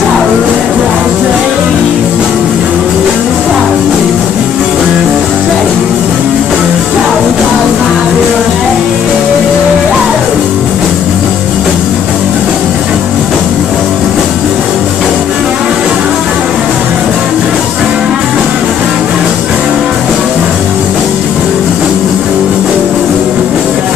Tower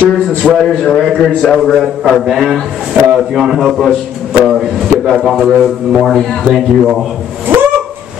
shirts and sweaters and records over at our van uh, if you want to help us uh, get back on the road in the morning. Thank you all. Woo!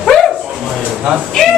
Woo!